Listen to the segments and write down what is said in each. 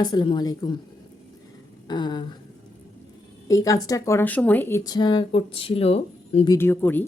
আসসালামু আলাইকুম। এই কাজটা করার সময় ইচ্ছা করছিল ভিডিও করি।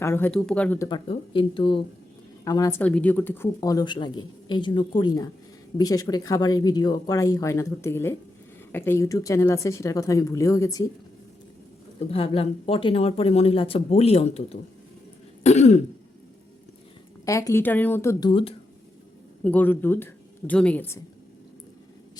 কারও হয়তো উপকার হতে পারতো, কিন্তু আমার আজকাল ভিডিও করতে খুব অলস লাগে এই জন্য করি না। বিশেষ করে খাবারের ভিডিও করাই হয় না ধরতে গেলে। একটা ইউটিউব চ্যানেল আছে, সেটার কথা আমি ভুলেও গেছি। তো ভাবলাম পটে নেওয়ার পরে মনে হলো আচ্ছা বলি অন্তত। এক লিটারের মতো দুধ, গরুর দুধ জমে গেছে।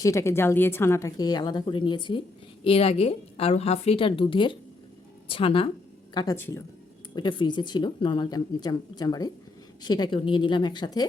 সেটাকে জাল দিয়ে ছানাটাকে আলাদা করে নিয়েছি। এর আগে আরও হাফ লিটার দুধের ছানা কাটা ছিল। ওইটা ফ্রিজে ছিল, নর্মাল চেম্বারে। সেটাকেও নিয়ে নিলাম একসাথে।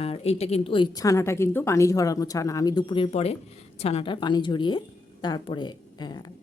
আর এইটা কিন্তু, ওই ছানাটা কিন্তু পানি ঝরানো ছানা। আমি দুপুরের পরে ছানাটার পানি ঝরিয়ে তারপরে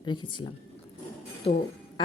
রেখেছিলাম। তো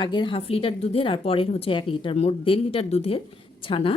আগের হাফ লিটার দুধের আর পরের হচ্ছে এক লিটার। মোট দেড় লিটার দুধের ছানা।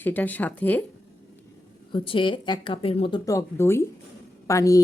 সেটার সাথে হচ্ছে এক কাপের মতো টক দই পানি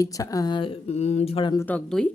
ঝরানো টক দই,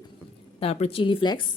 তারপরে চিলি ফ্লেক্স,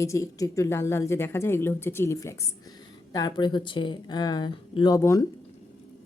এই যে একটু একটু লাল লাল যে দেখা যায়, এগুলো হচ্ছে চিলি ফ্লেক্স। তারপরে হচ্ছে লবণ,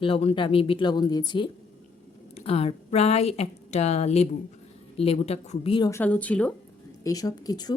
লবণটা আমি বিট লবণ দিয়েছি। আর প্রায় একটা লেবু, লেবুটা খুবই রসালো ছিল। এইসব কিছু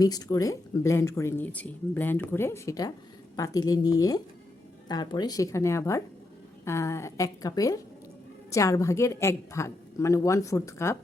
মিক্সড করে ব্লেন্ড করে নিয়েছি। ব্লেন্ড করে সেটা পাতিলে নিয়ে, তারপরে সেখানে আবার এক কাপের চার ভাগের এক ভাগ মানে ওয়ান ফোর্থ কাপ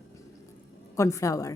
কর্নফ্লাওয়ার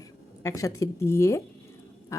একসাথে দিয়ে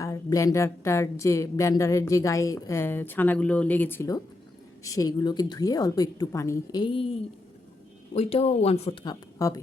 আর ব্ল্যান্ডারটার যে ব্ল্যান্ডারের যে গায়ে ছানাগুলো লেগেছিল, সেইগুলোকে ধুয়ে অল্প একটু পানি, এই, ওইটাও ওয়ান ফোর্থ কাপ হবে।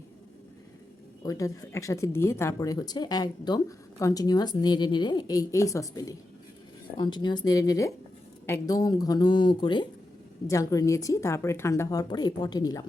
ওইটা একসাথে দিয়ে তারপরে হচ্ছে একদম কন্টিনিউয়াস নেড়ে নেড়ে এই এই সসপেলে কন্টিনিউয়াস নেড়ে নেড়ে একদম ঘন করে জাল করে নিয়েছি, তারপরে ঠান্ডা হওয়ার পরে এই পটে নিলাম।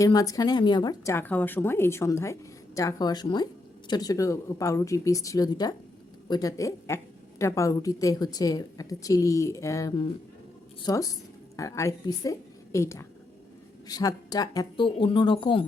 এর মাঝখানে আমি আবার চা খাওয়ার সময়, এই সন্ধ্যায় চা খাওয়ার সময় ছোট ছোট পাউরুটির পিস ছিল দুটা ওইটাতে একটা পাউরুটিতে হচ্ছে একটা চিলি সস আর আরেক পিসে এইটা। স্বাদটা এত অন্যরকম,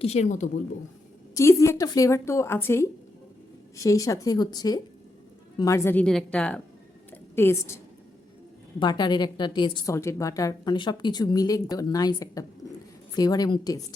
কিসের মতো বলব? চিজি একটা ফ্লেভার তো আছেই। সেই সাথে হচ্ছে মার্জারিনের একটা টেস্ট বাটারের একটা টেস্ট সল্টেড বাটার মানে সব কিছু মিলে নাইস একটা ফ্লেভার এবং টেস্ট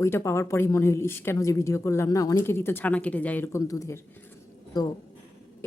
ওইটা পাওয়ার পরেই মনে হলো, ইস, কেন যে ভিডিও করলাম না? অনেকেরই তো ছানা কেটে যায় এরকম দুধের। তো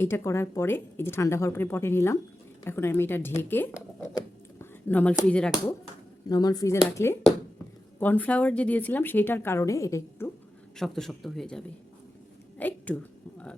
এইটা করার পরে এই যে ঠান্ডা হওয়ার পরে পটে নিলাম। এখন আমি এটা ঢেকে নর্মাল ফ্রিজে রাখব। নর্মাল ফ্রিজে রাখলে কর্নফ্লাওয়ার যে দিয়েছিলাম সেইটার কারণে এটা একটু শক্ত শক্ত হয়ে যাবে। একটু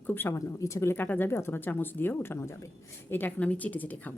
খুব সামান্য। ইচ্ছা করলে কাটা যাবে অথবা চামচ দিয়েও উঠানো যাবে। এটা এখন আমি চেটে চেটে খাব।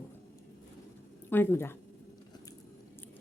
অনেক মজা।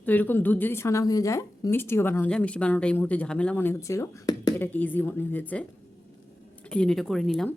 তো এরকম দুধ যদি ছানা হয়ে যায়, মিষ্টিও বানানো যায়। মিষ্টি বানানোটা এই মুহূর্তে ঝামেলা মনে হচ্ছিল। এটাকে ইজি মনে হয়েছে। এই জন্য এটা করে নিলাম।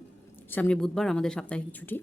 সামনে বুধবার, আমাদের সাপ্তাহিক ছুটি।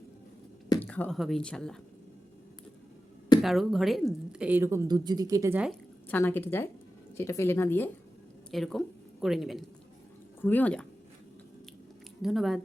খাওয়া হবে ইনশাল্লাহ। কারও ঘরে এইরকম দুধ যদি কেটে যায়, ছানা কেটে যায়, সেটা ফেলে না দিয়ে এরকম করে নেবেন। খুবই মজা। ধন্যবাদ।